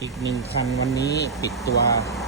อีกหนึ่งคันวันนี้ปิดตัว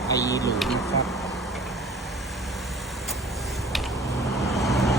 ไอหลูครับ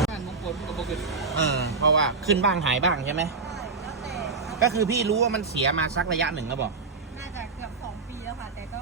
บ้านมงคลก็บ่ขึ้นเออเพราะว่าขึ้นบ้างหายบ้างใช่ไหมใช่แล้วแต่ครับก็คือพี่รู้ว่ามันเสียมาสักระยะหนึ่งแล้วบอก น่าจะเกือบสองปีแล้วค่ะ แต่ก็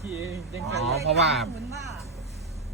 ที่เด้งอ๋ไก่อเพราะว่า ศูนย์ว่า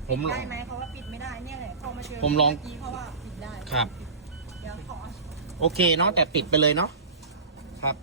ผมได้ไหมเขาว่าปิดไม่ได้เนี่ยแหละพอมาเจอผมลองเกี้เขาว่าปิดได้ครับ เดี๋ยวขอโอเคเนาะแต่ติดไปเลยเนาะครับ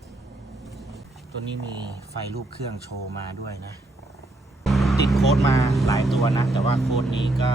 ตัวนี้มีไฟรูปเครื่องโชว์มาด้วยนะ ติดโค้ดมาหลายตัวนะ แต่ว่าโค้ดนี้ก็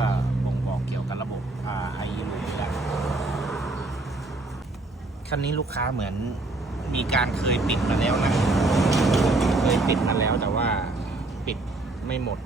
บ่งบอกเกี่ยวกับระบบอ่าไอรูแหละคันนี้ลูกค้าเหมือนมีการเคยปิดมาแล้วนะ เคยปิดมาแล้วแต่ว่าปิดไม่หมด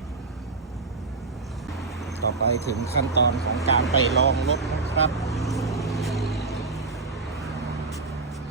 ต่อไปถึงขั้นตอนของการไปลองรถนะครับ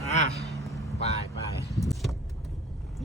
อะ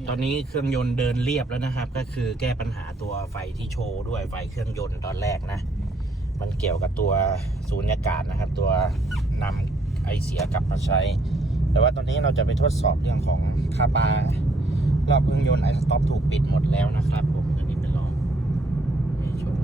ตอนนี้เครื่องยนต์เดินเรียบแล้วนะครับ ก็คือแก้ปัญหาตัวไฟที่โชว์ด้วยไฟเครื่องยนต์ตอนแรกนะ มันเกี่ยวกับตัวสูญญากาศนะครับ ตัวนำไอเสียกลับมาใช้ แต่ว่าตอนนี้เราจะไปทดสอบเรื่องของคาบารอบเครื่องยนต์ไอสต็อปถูกปิดหมดแล้วนะครับผมอันนี้เป็นลองให้โชว์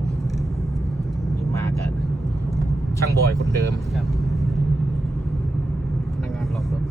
นี่มากันช่างบอยคนเดิมครับพนักงานหลอกรถ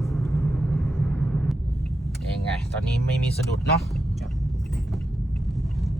ยังไง ตอนนี้ไม่มีสะดุดเนาะ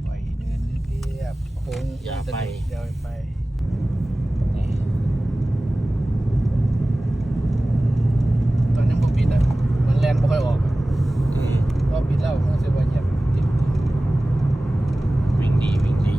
ปล่อยเนินเรียบโค้งอย่าไปอย่าไปนี่ตอนนั้นผมปิดอะมันแลนบ่ค่อยออกอะ อืม พอปิดแล้วมันจะว่าเหยียบติด วิ่งดีวิ่งดี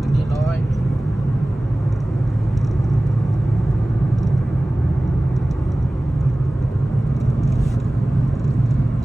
อันนี้ร้อย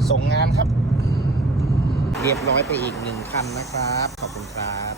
ส่งงานครับ เรียบร้อยไปอีกหนึ่งคันนะครับ ขอบคุณครับ